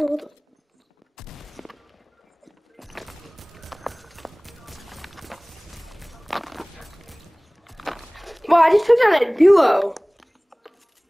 Well, I just took down a duo.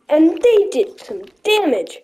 And they did some damage.